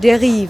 Der Rief.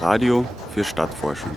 Radio für Stadtforschung.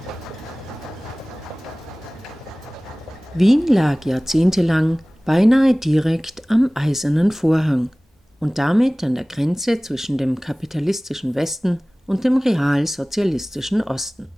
Wien lag jahrzehntelang beinahe direkt am Eisernen Vorhang und damit an der Grenze zwischen dem kapitalistischen Westen und dem realsozialistischen Osten.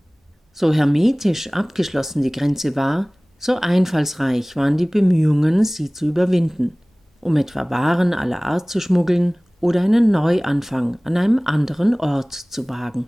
So hermetisch abgeschlossen die Grenze war, so einfallsreich waren die Bemühungen, sie zu überwinden, um etwa Waren aller Art zu schmuggeln oder einen Neuanfang an einem anderen Ort zu wagen.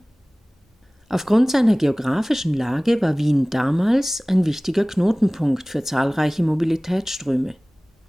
Aufgrund seiner geografischen Lage war Wien damals ein wichtiger Knotenpunkt für zahlreiche Mobilitätsströme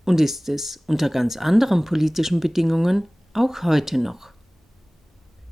und ist es unter ganz anderen politischen Bedingungen auch heute noch.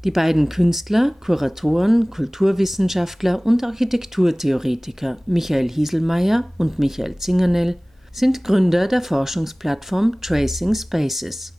Die beiden Künstler, Kuratoren, Kulturwissenschaftler und Architekturtheoretiker Michael Hieselmeier und Michael Zingernell sind Gründer der Forschungsplattform Tracing Spaces.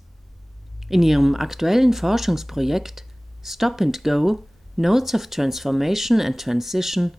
In ihrem aktuellen Forschungsprojekt Stop and Go Notes of Transformation and Transition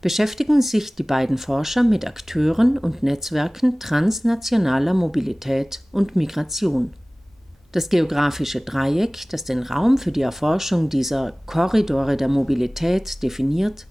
beschäftigen sich die beiden Forscher mit Akteuren und Netzwerken transnationaler Mobilität und Migration. Das geografische Dreieck, das den Raum für die Erforschung dieser Korridore der Mobilität definiert,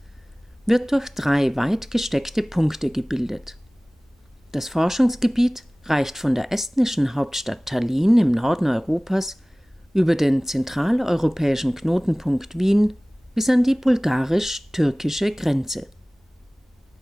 wird durch drei weit gesteckte Punkte gebildet. Das Forschungsgebiet reicht von der estnischen Hauptstadt Tallinn im Norden Europas über den zentraleuropäischen Knotenpunkt Wien bis an die bulgarisch-türkische Grenze.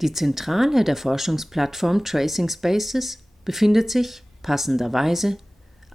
Die Zentrale der Forschungsplattform Tracing Spaces befindet sich, passenderweise,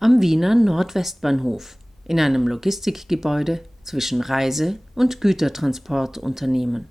am Wiener Nordwestbahnhof in einem Logistikgebäude zwischen Reise- und Gütertransportunternehmen.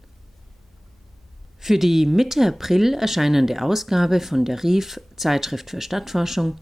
Für die Mitte April erscheinende Ausgabe von der RIF Zeitschrift für Stadtforschung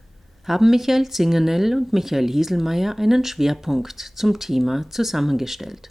haben Michael Zingernell und Michael Hieselmeier einen Schwerpunkt zum Thema zusammengestellt.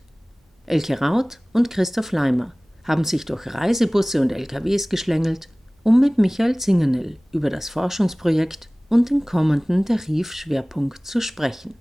Elke Raut und Christoph Leimer haben sich durch Reisebusse und LKWs geschlängelt, um mit Michael Zingernell über das Forschungsprojekt und den kommenden Tarifschwerpunkt zu sprechen.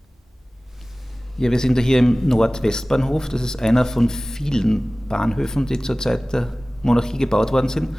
Ja, wir sind ja hier im Nordwestbahnhof. Das ist einer von vielen Bahnhöfen, die zur Zeit der Monarchie gebaut worden sind.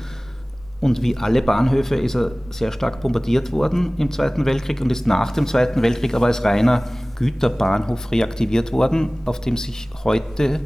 Und wie alle Bahnhöfe ist er sehr stark bombardiert worden im Zweiten Weltkrieg und ist nach dem Zweiten Weltkrieg aber als reiner Güterbahnhof reaktiviert worden, auf dem sich heute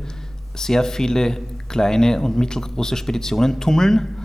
sehr viele kleine und mittelgroße Speditionen tummeln,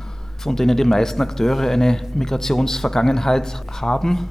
von denen die meisten Akteure eine Migrationsvergangenheit haben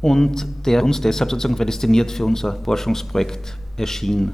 und der uns deshalb sozusagen prädestiniert für unser Forschungsprojekt erschien.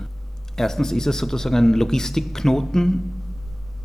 Erstens ist es sozusagen ein Logistikknoten,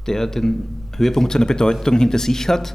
der den Höhepunkt seiner Bedeutung hinter sich hat,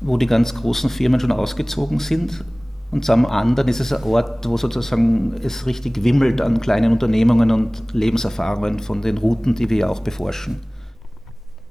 wo die ganz großen Firmen schon ausgezogen sind. Und zum anderen ist es ein Ort, wo sozusagen es richtig wimmelt an kleinen Unternehmungen und Lebenserfahrungen von den Routen, die wir ja auch beforschen.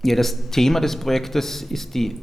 Ja, das Thema des Projektes ist die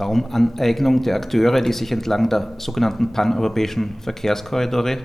Raumaneignung der Akteure, die sich entlang der sogenannten paneuropäischen Verkehrskorridore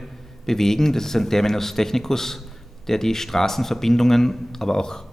bewegen. Das ist ein Terminus technicus, der die Straßenverbindungen, aber auch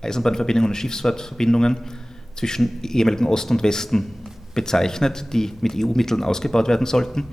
Eisenbahnverbindungen und Schiffsfahrtverbindungen zwischen ehemaligen Ost und Westen bezeichnet, die mit EU-Mitteln ausgebaut werden sollten.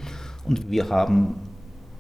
Und wir haben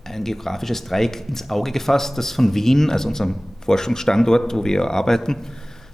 ein geografisches Dreieck ins Auge gefasst, das von Wien, also unserem Forschungsstandort, wo wir arbeiten,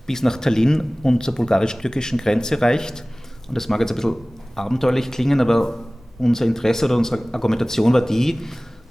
bis nach Tallinn und zur bulgarisch-türkischen Grenze reicht. Und das mag jetzt ein bisschen abenteuerlich klingen, aber unser Interesse oder unsere Argumentation war die,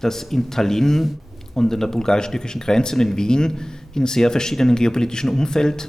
dass in Tallinn und in der bulgarisch-türkischen Grenze und in Wien in sehr verschiedenen geopolitischen Umfeld,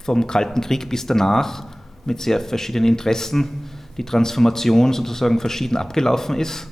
vom Kalten Krieg bis danach, mit sehr verschiedenen Interessen, die Transformation sozusagen verschieden abgelaufen ist.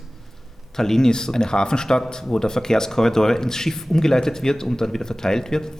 Tallinn ist eine Hafenstadt, wo der Verkehrskorridor ins Schiff umgeleitet wird und dann wieder verteilt wird,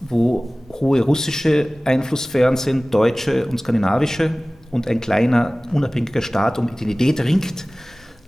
wo hohe russische Einflusssphären sind, deutsche und skandinavische und ein kleiner unabhängiger Staat um Identität ringt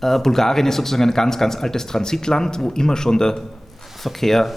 äh, Bulgarien ist sozusagen ein ganz, ganz altes Transitland, wo immer schon der Verkehr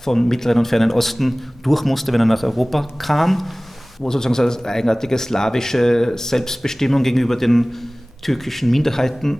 von Mittleren und Fernen Osten durch musste, wenn er nach Europa kam, wo sozusagen so eine eigenartige slawische Selbstbestimmung gegenüber den türkischen Minderheiten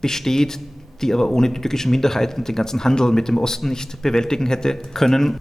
besteht, die aber ohne die türkischen Minderheiten den ganzen Handel mit dem Osten nicht bewältigen hätte können.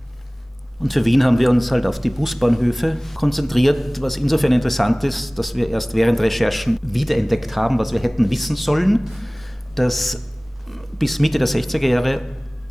Und für Wien haben wir uns halt auf die Busbahnhöfe konzentriert, was insofern interessant ist, dass wir erst während Recherchen wiederentdeckt haben, was wir hätten wissen sollen dass bis Mitte der 60er Jahre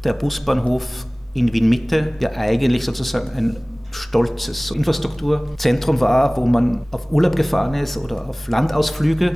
der Busbahnhof in Wien Mitte ja eigentlich sozusagen ein stolzes Infrastrukturzentrum war, wo man auf Urlaub gefahren ist oder auf Landausflüge,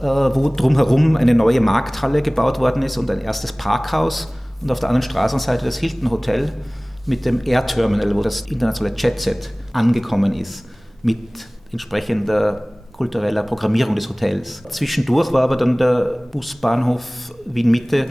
äh, wo drumherum eine neue Markthalle gebaut worden ist und ein erstes Parkhaus und auf der anderen Straßenseite das Hilton Hotel mit dem Air Terminal, wo das internationale Jetset angekommen ist, mit entsprechender kultureller Programmierung des Hotels. Zwischendurch war aber dann der Busbahnhof Wien Mitte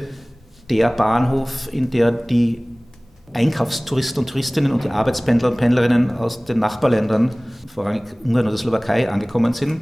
der Bahnhof, in der die Einkaufstouristen und Touristinnen und die Arbeitspendler und Pendlerinnen aus den Nachbarländern, vorrangig Ungarn oder Slowakei, angekommen sind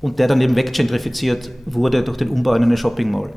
und der dann eben weggentrifiziert wurde durch den Umbau in eine Shopping Mall.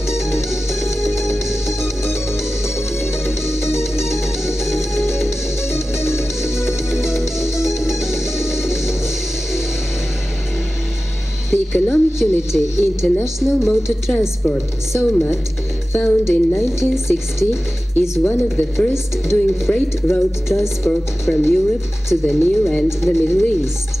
International Motor Transport, SOMAT, found in 1960, is one of the first doing freight road transport from Europe to the Near and the Middle East.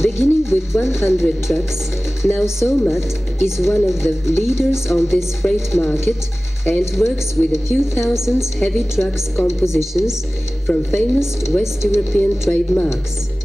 Beginning with 100 trucks, now SOMAT is one of the leaders on this freight market and works with a few thousands heavy trucks compositions from famous West European trademarks.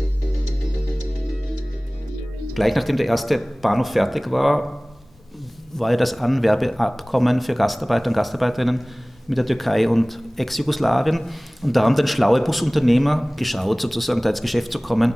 Gleich nachdem der erste Bahnhof fertig war, war ja das Anwerbeabkommen für Gastarbeiter und Gastarbeiterinnen mit der Türkei und Ex-Jugoslawien. Und da haben dann schlaue Busunternehmer geschaut, sozusagen da ins Geschäft zu kommen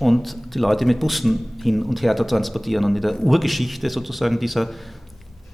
und die Leute mit Bussen hin und her zu transportieren. Und in der Urgeschichte sozusagen dieser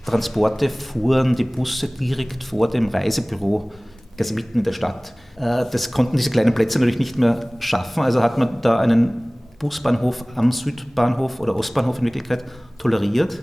Transporte fuhren die Busse direkt vor dem Reisebüro, also mitten in der Stadt. Äh, das konnten diese kleinen Plätze natürlich nicht mehr schaffen, also hat man da einen Busbahnhof am Südbahnhof oder Ostbahnhof in Wirklichkeit toleriert,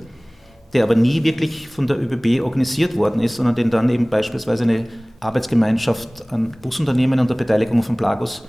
der aber nie wirklich von der ÖBB organisiert worden ist, sondern den dann eben beispielsweise eine Arbeitsgemeinschaft an Busunternehmen unter Beteiligung von Plagos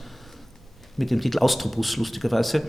mit dem Titel Austrobus lustigerweise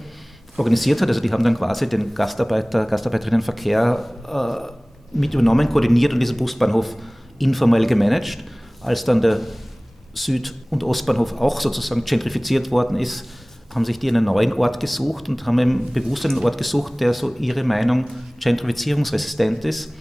organisiert hat. Also die haben dann quasi den Gastarbeiter, Gastarbeiterinnenverkehr äh, mit übernommen, koordiniert und diesen Busbahnhof informell gemanagt. Als dann der Süd- und Ostbahnhof auch sozusagen gentrifiziert worden ist, haben sich die einen neuen Ort gesucht und haben bewusst einen Ort gesucht, der so ihre Meinung gentrifizierungsresistent ist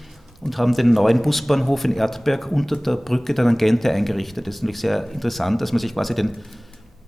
und haben den neuen Busbahnhof in Erdberg unter der Brücke der Tangente eingerichtet. Das ist nämlich sehr interessant, dass man sich quasi den,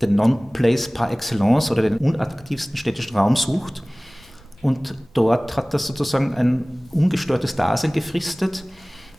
den Non-Place par excellence oder den unattraktivsten städtischen Raum sucht. Und dort hat das sozusagen ein ungestörtes Dasein gefristet.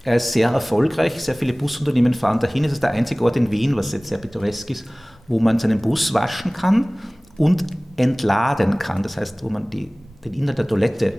Er ist sehr erfolgreich, sehr viele Busunternehmen fahren dahin. Es ist der einzige Ort in Wien, was jetzt sehr pittoresk ist, wo man seinen Bus waschen kann und entladen kann. Das heißt, wo man die, den Inhalt der Toilette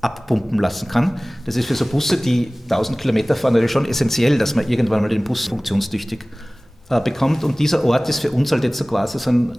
abpumpen lassen kann. Das ist für so Busse, die 1000 Kilometer fahren, natürlich schon essentiell, dass man irgendwann mal den Bus funktionstüchtig äh, bekommt. Und dieser Ort ist für uns halt jetzt so quasi so ein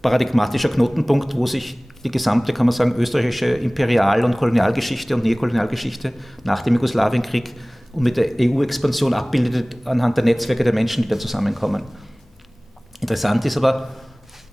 paradigmatischer Knotenpunkt, wo sich die gesamte, kann man sagen, österreichische Imperial- und Kolonialgeschichte und Neokolonialgeschichte nach dem Jugoslawienkrieg und mit der EU-Expansion abbildet anhand der Netzwerke der Menschen, die da zusammenkommen. Interessant ist aber,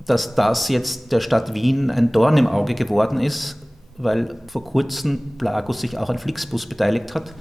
dass das jetzt der Stadt Wien ein Dorn im Auge geworden ist, weil vor kurzem Plagus sich auch an Flixbus beteiligt hat.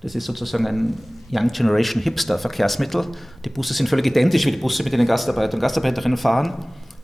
Das ist sozusagen ein Young Generation Hipster Verkehrsmittel. Die Busse sind völlig identisch wie die Busse, mit denen Gastarbeiter und Gastarbeiterinnen fahren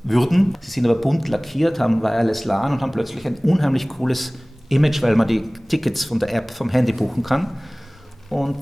würden. Sie sind aber bunt lackiert, haben Wireless LAN und haben plötzlich ein unheimlich cooles Image, weil man die Tickets von der App vom Handy buchen kann. Und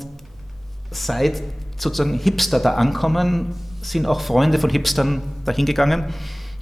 seit sozusagen Hipster da ankommen, sind auch Freunde von Hipstern dahin gegangen,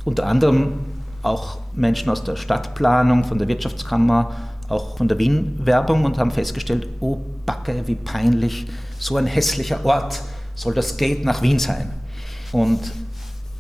unter anderem auch Menschen aus der Stadtplanung, von der Wirtschaftskammer, auch von der Wien-Werbung und haben festgestellt, oh Backe, wie peinlich, so ein hässlicher Ort soll das Gate nach Wien sein. Und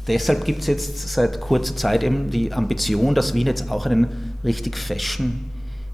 deshalb gibt es jetzt seit kurzer Zeit eben die Ambition, dass Wien jetzt auch einen richtig fashion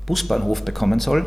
Busbahnhof bekommen soll.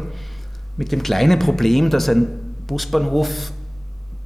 Mit dem kleinen Problem, dass ein Busbahnhof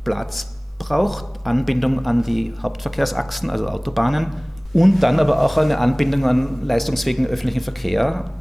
Platz braucht, Anbindung an die Hauptverkehrsachsen, also Autobahnen, und dann aber auch eine Anbindung an leistungsfähigen öffentlichen Verkehr,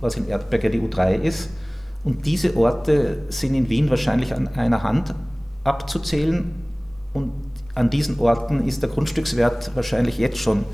was in Erdberg ja die U3 ist. Und diese Orte sind in Wien wahrscheinlich an einer Hand abzuzählen. Und an diesen Orten ist der Grundstückswert wahrscheinlich jetzt schon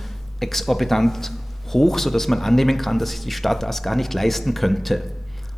exorbitant hoch, sodass man annehmen kann, dass sich die Stadt das gar nicht leisten könnte.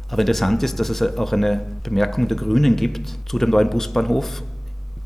Aber interessant ist, dass es auch eine Bemerkung der Grünen gibt zu dem neuen Busbahnhof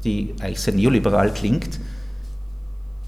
die eigentlich sehr neoliberal klingt.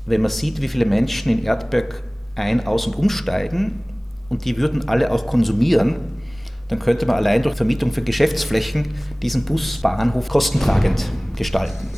Wenn man sieht, wie viele Menschen in Erdberg ein-, aus- und umsteigen und die würden alle auch konsumieren, dann könnte man allein durch Vermietung für Geschäftsflächen diesen Busbahnhof kostentragend gestalten.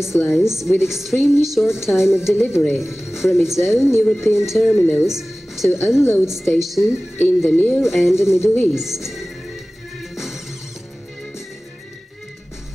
Express lines with extremely short time of delivery from its own European terminals to unload station in the Near and Middle East.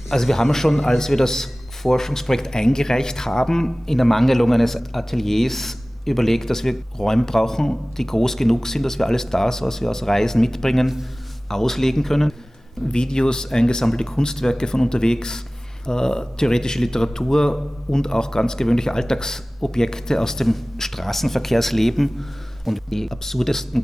Also wir haben schon, als wir das Forschungsprojekt eingereicht haben, in der Mangelung eines Ateliers überlegt, dass wir Räume brauchen, die groß genug sind, dass wir alles das, was wir aus Reisen mitbringen, auslegen können. Videos, eingesammelte Kunstwerke von unterwegs, theoretische Literatur und auch ganz gewöhnliche Alltagsobjekte aus dem Straßenverkehrsleben. Und die absurdesten,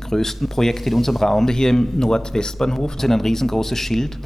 größten Projekte in unserem Raum hier im Nordwestbahnhof sind ein riesengroßes Schild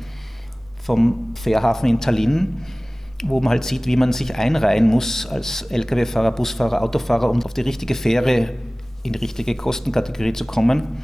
vom Fährhafen in Tallinn, wo man halt sieht, wie man sich einreihen muss als Lkw-Fahrer, Busfahrer, Autofahrer, um auf die richtige Fähre in die richtige Kostenkategorie zu kommen.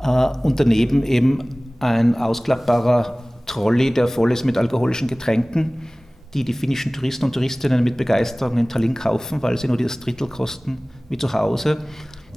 Äh, und daneben eben ein ausklappbarer Trolley, der voll ist mit alkoholischen Getränken die die finnischen Touristen und Touristinnen mit Begeisterung in Tallinn kaufen, weil sie nur das Drittel kosten wie zu Hause.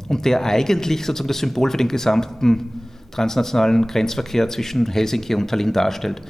Und der eigentlich sozusagen das Symbol für den gesamten transnationalen Grenzverkehr zwischen Helsinki und Tallinn darstellt.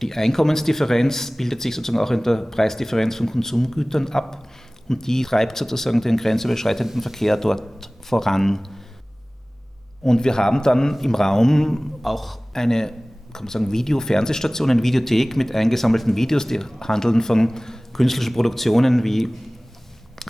Die Einkommensdifferenz bildet sich sozusagen auch in der Preisdifferenz von Konsumgütern ab und die treibt sozusagen den grenzüberschreitenden Verkehr dort voran. Und wir haben dann im Raum auch eine kann man sagen, Video-Fernsehstation, eine Videothek mit eingesammelten Videos, die handeln von künstlerischen Produktionen wie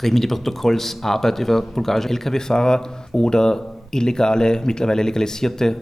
Remini Protokolls Arbeit über bulgarische Lkw-Fahrer oder illegale, mittlerweile legalisierte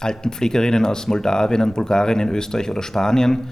Altenpflegerinnen aus Moldawien, und Bulgarien, in Österreich oder Spanien,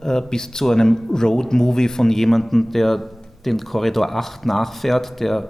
äh, bis zu einem Road-Movie von jemandem, der den Korridor 8 nachfährt, der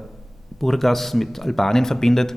Burgas mit Albanien verbindet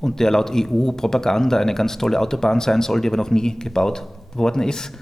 und der laut EU-Propaganda eine ganz tolle Autobahn sein soll, die aber noch nie gebaut worden ist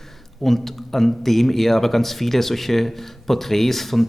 und an dem er aber ganz viele solche Porträts von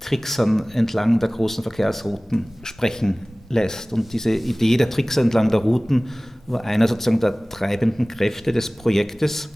Tricksern entlang der großen Verkehrsrouten sprechen lässt. Und diese Idee der Trickser entlang der Routen war einer sozusagen der treibenden Kräfte des Projektes.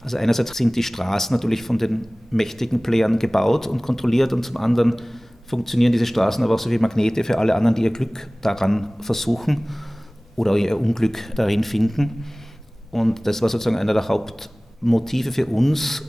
Also einerseits sind die Straßen natürlich von den mächtigen Playern gebaut und kontrolliert und zum anderen funktionieren diese Straßen aber auch so wie Magnete für alle anderen, die ihr Glück daran versuchen oder ihr Unglück darin finden. Und das war sozusagen einer der Hauptmotive für uns,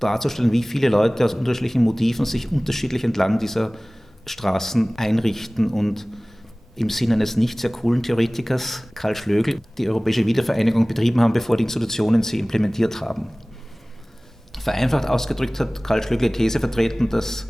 darzustellen, wie viele Leute aus unterschiedlichen Motiven sich unterschiedlich entlang dieser Straßen einrichten und im Sinne eines nicht sehr coolen Theoretikers, Karl Schlögl, die europäische Wiedervereinigung betrieben haben, bevor die Institutionen sie implementiert haben. Vereinfacht ausgedrückt hat Karl Schlögl die These vertreten, dass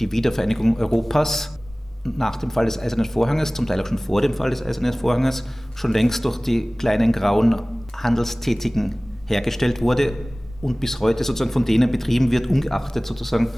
die Wiedervereinigung Europas nach dem Fall des Eisernen Vorhanges, zum Teil auch schon vor dem Fall des Eisernen Vorhanges, schon längst durch die kleinen grauen Handelstätigen hergestellt wurde und bis heute sozusagen von denen betrieben wird, ungeachtet sozusagen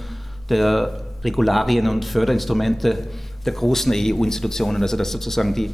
der Regularien und Förderinstrumente der großen EU-Institutionen, also dass sozusagen die,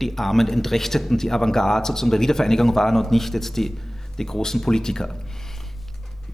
die armen Entrechteten, die Avantgarde sozusagen der Wiedervereinigung waren und nicht jetzt die, die großen Politiker.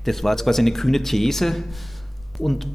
Das war jetzt quasi eine kühne These und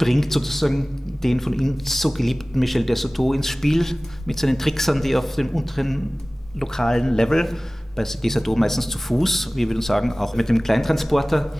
bringt sozusagen den von ihm so geliebten Michel Dessoto ins Spiel mit seinen Tricksern, die auf dem unteren lokalen Level, bei Dessoto meistens zu Fuß, wir würden sagen, auch mit dem Kleintransporter,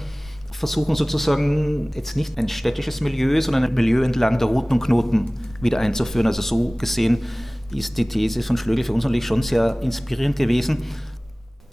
versuchen sozusagen jetzt nicht ein städtisches Milieu, sondern ein Milieu entlang der Routen und Knoten wieder einzuführen. Also so gesehen ist die These von Schlögel für uns natürlich schon sehr inspirierend gewesen.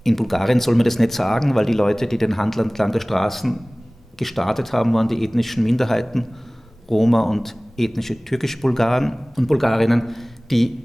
In Bulgarien soll man das nicht sagen, weil die Leute, die den Handel entlang der Straßen gestartet haben, waren die ethnischen Minderheiten Roma und ethnische türkische Bulgaren und Bulgarinnen, die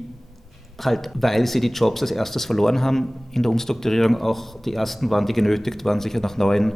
halt, weil sie die Jobs als erstes verloren haben in der Umstrukturierung, auch die ersten waren, die genötigt waren, sich nach neuen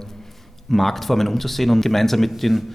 Marktformen umzusehen und gemeinsam mit den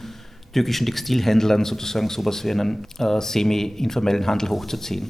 türkischen Textilhändlern sozusagen sowas wie einen äh, semi-informellen Handel hochzuziehen.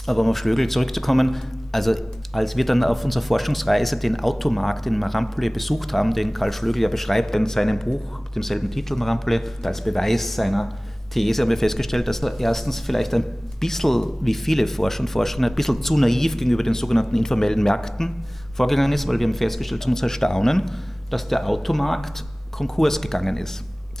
Aber um auf Schlögl zurückzukommen, also als wir dann auf unserer Forschungsreise den Automarkt in Marampole besucht haben, den Karl Schlögl ja beschreibt in seinem Buch mit demselben Titel Marampole, als Beweis seiner These haben wir festgestellt, dass er erstens vielleicht ein bisschen, wie viele Forscher und Forscherinnen, ein bisschen zu naiv gegenüber den sogenannten informellen Märkten vorgegangen ist, weil wir haben festgestellt, zu unserem Erstaunen, dass der Automarkt Konkurs gegangen ist. Sie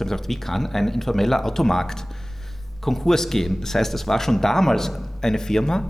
haben gesagt, wie kann ein informeller Automarkt Konkurs gehen? Das heißt, es war schon damals eine Firma,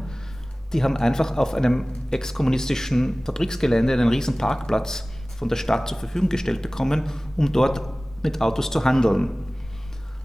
die haben einfach auf einem exkommunistischen Fabriksgelände einen riesen Parkplatz von der Stadt zur Verfügung gestellt bekommen, um dort mit Autos zu handeln.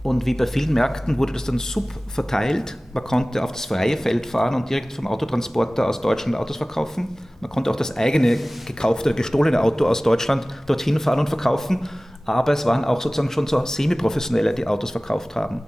Und wie bei vielen Märkten wurde das dann subverteilt. Man konnte auf das freie Feld fahren und direkt vom Autotransporter aus Deutschland Autos verkaufen. Man konnte auch das eigene gekaufte, gestohlene Auto aus Deutschland dorthin fahren und verkaufen. Aber es waren auch sozusagen schon so Semi-Professionelle, die Autos verkauft haben.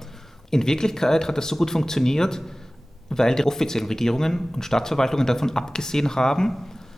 In Wirklichkeit hat das so gut funktioniert, weil die offiziellen Regierungen und Stadtverwaltungen davon abgesehen haben,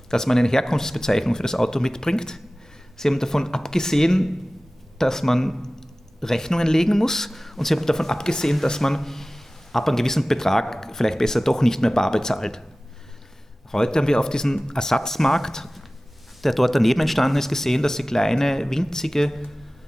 dass man eine Herkunftsbezeichnung für das Auto mitbringt. Sie haben davon abgesehen, dass man Rechnungen legen muss. Und sie haben davon abgesehen, dass man ab einem gewissen Betrag vielleicht besser doch nicht mehr bar bezahlt. Heute haben wir auf diesem Ersatzmarkt, der dort daneben entstanden ist, gesehen, dass sie kleine, winzige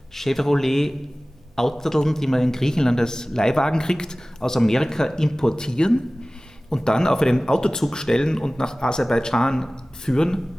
Chevrolet Autodeln, die man in Griechenland als Leihwagen kriegt, aus Amerika importieren und dann auf einen Autozug stellen und nach Aserbaidschan führen,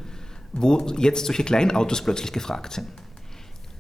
wo jetzt solche Kleinautos plötzlich gefragt sind.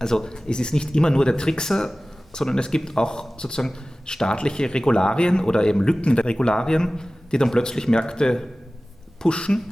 Also es ist nicht immer nur der Trickser, sondern es gibt auch sozusagen staatliche Regularien oder eben Lücken der Regularien, die dann plötzlich Märkte pushen.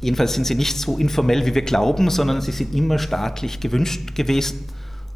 Jedenfalls sind sie nicht so informell, wie wir glauben, sondern sie sind immer staatlich gewünscht gewesen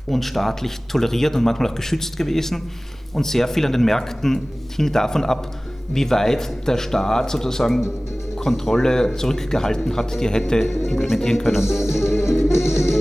und staatlich toleriert und manchmal auch geschützt gewesen. Und sehr viel an den Märkten hing davon ab, wie weit der Staat sozusagen Kontrolle zurückgehalten hat, die er hätte implementieren können.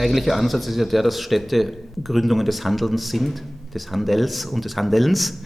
Eigentliche Ansatz ist ja der, dass Städte Gründungen des Handelns sind, des Handels und des Handelns.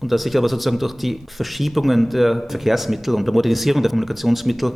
Und dass sich aber sozusagen durch die Verschiebungen der Verkehrsmittel und der Modernisierung der Kommunikationsmittel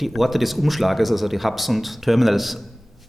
die Orte des Umschlages, also die Hubs und Terminals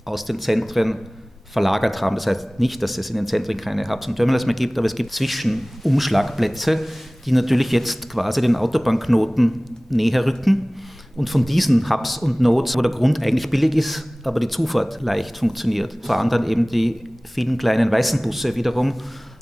aus den Zentren verlagert haben. Das heißt nicht, dass es in den Zentren keine Hubs und Terminals mehr gibt, aber es gibt Zwischenumschlagplätze, die natürlich jetzt quasi den Autobahnknoten näher rücken und von diesen Hubs und Nodes, wo der Grund eigentlich billig ist, aber die Zufahrt leicht funktioniert, fahren dann eben die vielen kleinen weißen Busse wiederum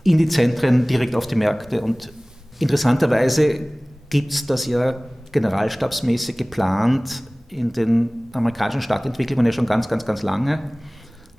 in die Zentren direkt auf die Märkte. Und interessanterweise gibt es das ja generalstabsmäßig geplant in den amerikanischen Stadtentwicklungen ja schon ganz, ganz, ganz lange.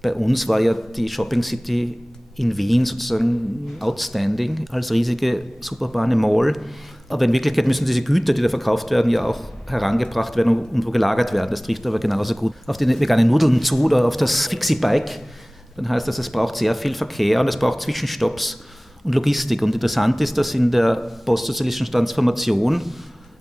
Bei uns war ja die Shopping City in Wien sozusagen outstanding als riesige superbahne Mall. Aber in Wirklichkeit müssen diese Güter, die da verkauft werden, ja auch herangebracht werden und wo gelagert werden. Das trifft aber genauso gut auf die veganen Nudeln zu oder auf das Fixie-Bike. Dann heißt das, es braucht sehr viel Verkehr und es braucht Zwischenstopps und Logistik. Und interessant ist, dass in der postsozialistischen Transformation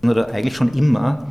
oder eigentlich schon immer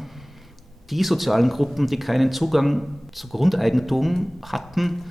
die sozialen Gruppen, die keinen Zugang zu Grundeigentum hatten,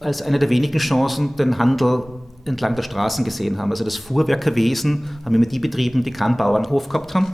als eine der wenigen Chancen den Handel entlang der Straßen gesehen haben. Also das Fuhrwerkerwesen haben immer die betrieben, die keinen Bauernhof gehabt haben.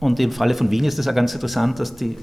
Und im Falle von Wien ist es ja ganz interessant, dass die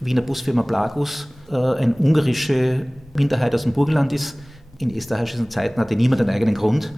Wiener Busfirma Blagus äh, eine ungarische Minderheit aus dem Burgenland ist. In österreichischen Zeiten hatte niemand einen eigenen Grund.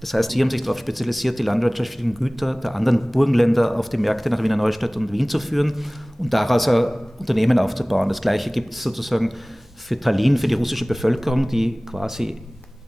Das heißt, sie haben sich darauf spezialisiert, die landwirtschaftlichen Güter der anderen Burgenländer auf die Märkte nach Wiener Neustadt und Wien zu führen und daraus ein Unternehmen aufzubauen. Das Gleiche gibt es sozusagen für Tallinn, für die russische Bevölkerung, die quasi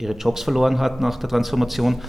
ihre Jobs verloren hat nach der Transformation.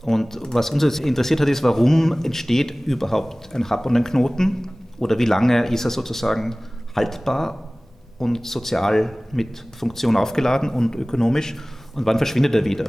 Und was uns jetzt interessiert hat, ist, warum entsteht überhaupt ein Hub und ein Knoten? Oder wie lange ist er sozusagen haltbar und sozial mit Funktion aufgeladen und ökonomisch? Und wann verschwindet er wieder?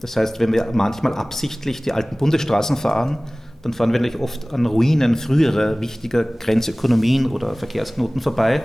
Das heißt, wenn wir manchmal absichtlich die alten Bundesstraßen fahren, dann fahren wir natürlich oft an Ruinen früherer wichtiger Grenzökonomien oder Verkehrsknoten vorbei,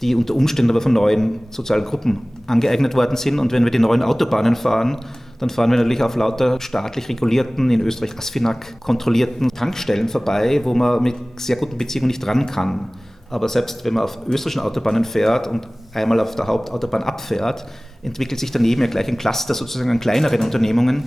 die unter Umständen aber von neuen sozialen Gruppen angeeignet worden sind. Und wenn wir die neuen Autobahnen fahren, dann fahren wir natürlich auf lauter staatlich regulierten, in Österreich ASFINAG kontrollierten Tankstellen vorbei, wo man mit sehr guten Beziehungen nicht ran kann. Aber selbst wenn man auf österreichischen Autobahnen fährt und einmal auf der Hauptautobahn abfährt, entwickelt sich daneben ja gleich ein Cluster sozusagen an kleineren Unternehmungen,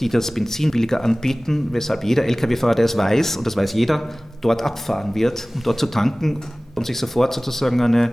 die das Benzin billiger anbieten, weshalb jeder Lkw-Fahrer, der es weiß, und das weiß jeder, dort abfahren wird, um dort zu tanken und sich sofort sozusagen eine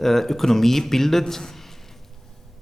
äh, Ökonomie bildet,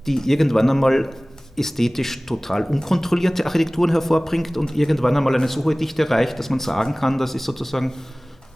die irgendwann einmal ästhetisch total unkontrollierte Architekturen hervorbringt und irgendwann einmal eine so hohe Dichte erreicht, dass man sagen kann, das ist sozusagen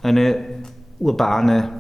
eine urbane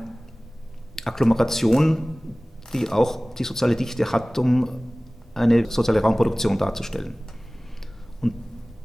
Agglomeration, die auch die soziale Dichte hat, um eine soziale Raumproduktion darzustellen. Und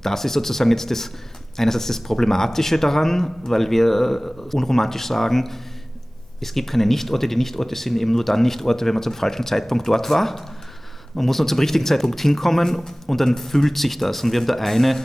das ist sozusagen jetzt das, einerseits das Problematische daran, weil wir unromantisch sagen, es gibt keine Nichtorte, die Nichtorte sind eben nur dann Nichtorte, wenn man zum falschen Zeitpunkt dort war. Man muss nur zum richtigen Zeitpunkt hinkommen und dann fühlt sich das. Und wir haben da eine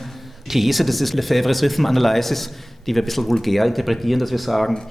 These, das ist Lefebvre's Rhythm Analysis, die wir ein bisschen vulgär interpretieren, dass wir sagen,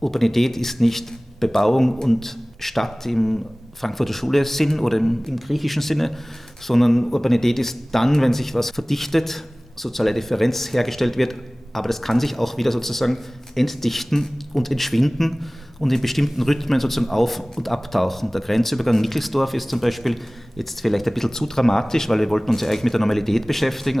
Urbanität ist nicht Bebauung und Stadt im Frankfurter Schule-Sinn oder im, im griechischen Sinne, sondern Urbanität ist dann, wenn sich was verdichtet, soziale Differenz hergestellt wird, aber das kann sich auch wieder sozusagen entdichten und entschwinden und in bestimmten Rhythmen sozusagen auf- und abtauchen. Der Grenzübergang Nickelsdorf ist zum Beispiel jetzt vielleicht ein bisschen zu dramatisch, weil wir wollten uns ja eigentlich mit der Normalität beschäftigen,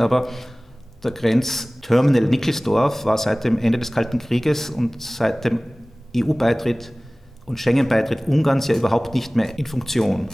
aber der Grenzterminal Nickelsdorf war seit dem Ende des Kalten Krieges und seit dem EU-Beitritt und Schengen-Beitritt Ungarns ja überhaupt nicht mehr in Funktion.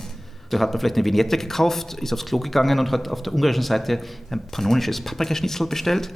Da hat man vielleicht eine Vignette gekauft, ist aufs Klo gegangen und hat auf der ungarischen Seite ein pannonisches Paprikaschnitzel bestellt.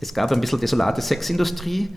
Es gab ein bisschen desolate Sexindustrie,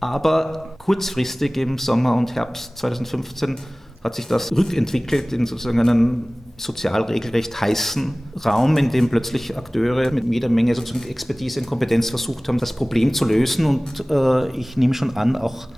aber kurzfristig im Sommer und Herbst 2015 hat sich das rückentwickelt in sozusagen einen sozial regelrecht heißen Raum, in dem plötzlich Akteure mit jeder Menge sozusagen Expertise und Kompetenz versucht haben, das Problem zu lösen und äh, ich nehme schon an, auch,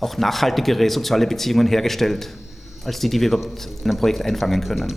auch nachhaltigere soziale Beziehungen hergestellt, als die, die wir überhaupt in einem Projekt einfangen können.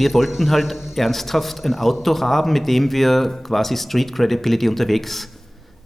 Wir wollten halt ernsthaft ein Auto haben, mit dem wir quasi Street Credibility unterwegs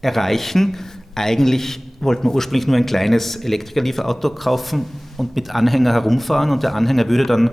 erreichen. Eigentlich wollten wir ursprünglich nur ein kleines Elektrikerlieferauto kaufen und mit Anhänger herumfahren und der Anhänger würde dann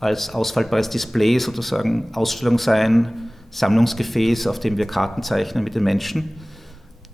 als ausfaltbares Display sozusagen Ausstellung sein, Sammlungsgefäß, auf dem wir Karten zeichnen mit den Menschen.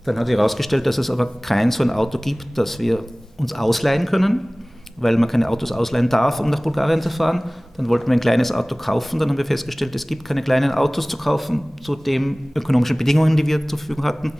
Dann hat sich herausgestellt, dass es aber kein so ein Auto gibt, das wir uns ausleihen können weil man keine Autos ausleihen darf, um nach Bulgarien zu fahren. Dann wollten wir ein kleines Auto kaufen. Dann haben wir festgestellt, es gibt keine kleinen Autos zu kaufen zu den ökonomischen Bedingungen, die wir zur Verfügung hatten.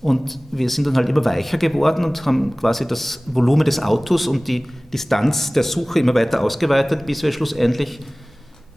Und wir sind dann halt immer weicher geworden und haben quasi das Volumen des Autos und die Distanz der Suche immer weiter ausgeweitet, bis wir schlussendlich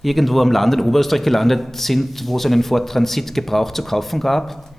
irgendwo am Land in Oberösterreich gelandet sind, wo es einen Ford Transit Gebrauch zu kaufen gab.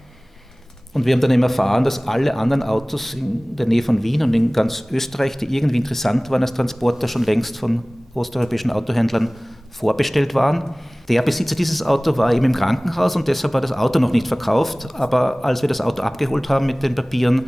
Und wir haben dann eben erfahren, dass alle anderen Autos in der Nähe von Wien und in ganz Österreich, die irgendwie interessant waren als Transporter, schon längst von osteuropäischen Autohändlern vorbestellt waren. Der Besitzer dieses Autos war eben im Krankenhaus und deshalb war das Auto noch nicht verkauft. Aber als wir das Auto abgeholt haben mit den Papieren,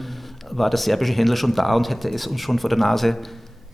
war der serbische Händler schon da und hätte es uns schon vor der Nase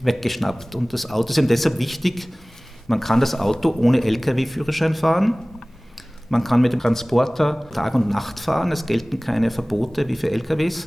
weggeschnappt. Und das Auto ist eben deshalb wichtig. Man kann das Auto ohne Lkw-Führerschein fahren. Man kann mit dem Transporter Tag und Nacht fahren, es gelten keine Verbote wie für LKWs.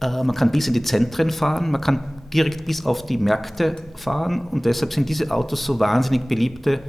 Äh, man kann bis in die Zentren fahren, man kann direkt bis auf die Märkte fahren und deshalb sind diese Autos so wahnsinnig beliebte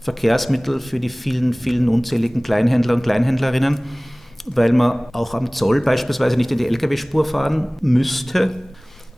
Verkehrsmittel für die vielen, vielen unzähligen Kleinhändler und Kleinhändlerinnen. weil man auch am Zoll beispielsweise nicht in die Lkw-Spur fahren müsste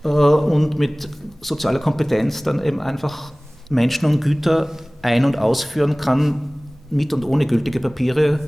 äh, und mit sozialer Kompetenz dann eben einfach Menschen und Güter ein- und ausführen kann, mit und ohne gültige Papiere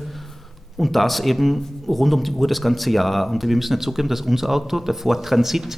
und das eben rund um die Uhr das ganze Jahr. Und wir müssen ja zugeben, dass unser Auto, der Ford Transit,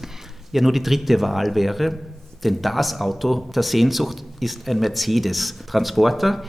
ja nur die dritte Wahl wäre, denn das Auto der Sehnsucht ist ein Mercedes Transporter.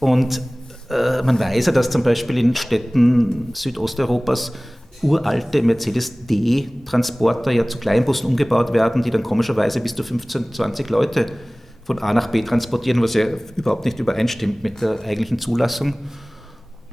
Und äh, man weiß ja, dass zum Beispiel in Städten Südosteuropas uralte Mercedes D-Transporter ja zu Kleinbussen umgebaut werden, die dann komischerweise bis zu 15, 20 Leute von A nach B transportieren, was ja überhaupt nicht übereinstimmt mit der eigentlichen Zulassung.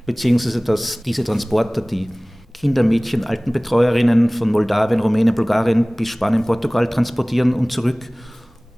Beziehungsweise, dass diese Transporter, die Kinder, Mädchen, Altenbetreuerinnen von Moldawien, Rumänien, Bulgarien bis Spanien, Portugal transportieren und zurück,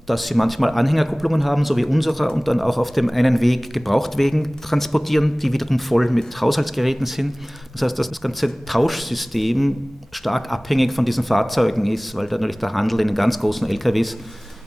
dass sie manchmal Anhängerkupplungen haben, so wie unserer, und dann auch auf dem einen Weg Gebrauchtwegen transportieren, die wiederum voll mit Haushaltsgeräten sind. Das heißt, dass das ganze Tauschsystem stark abhängig von diesen Fahrzeugen ist, weil da natürlich der Handel in den ganz großen LKWs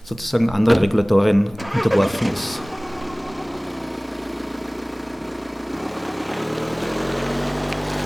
sozusagen anderen Regulatorien unterworfen ist.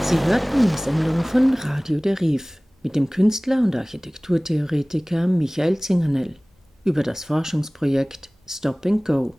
Sie hörten die Sendung von Radio der Rief mit dem Künstler und Architekturtheoretiker Michael Zingernell über das Forschungsprojekt Stop and Go,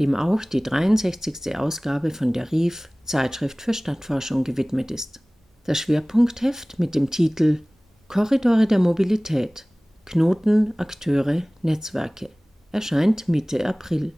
dem auch die 63. Ausgabe von der RIF Zeitschrift für Stadtforschung gewidmet ist. Das Schwerpunktheft mit dem Titel Korridore der Mobilität Knoten, Akteure, Netzwerke erscheint Mitte April.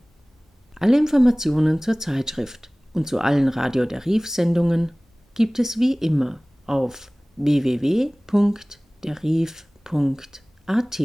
Alle Informationen zur Zeitschrift und zu allen Radio der Rief Sendungen gibt es wie immer auf www.derrief.at.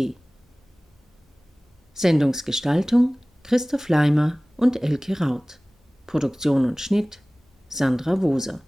Sendungsgestaltung Christoph Leimer und Elke Raut. Produktion und Schnitt Sandra Woser